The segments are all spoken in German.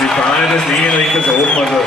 die Fahne des Linienrichters oben, also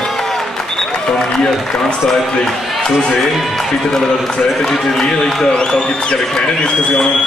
von hier ganz deutlich zu sehen. Bitte dann wieder der zweite Titel Linienrichter, aber da gibt es glaube ich keine Diskussionen.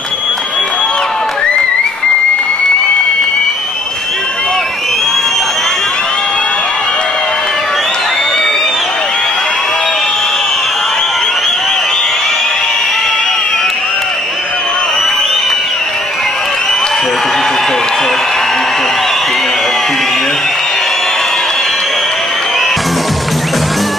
Zweite Titel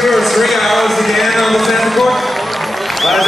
three hours again on the Santa Court.